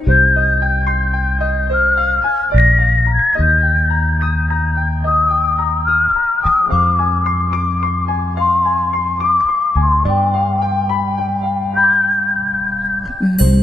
不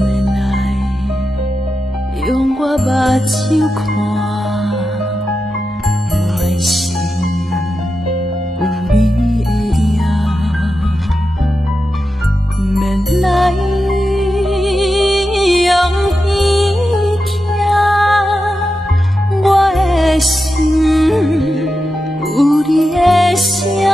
未来，用我目睭看。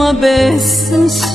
我要算啥？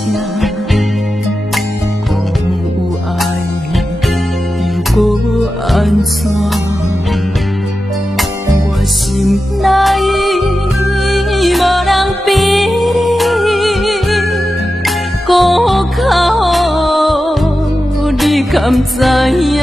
讲有爱又搁安怎？我心内无人比你靠，你知影？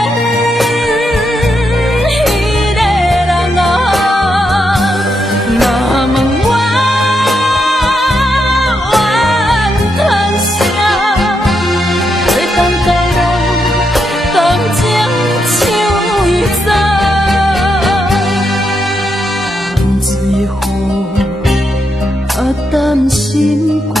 啊，担心肝，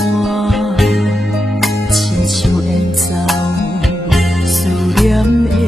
亲像烟草，思念。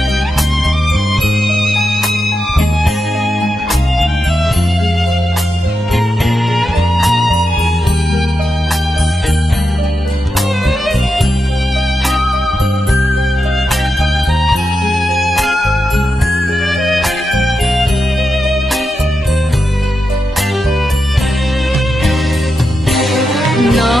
No.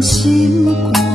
心肝。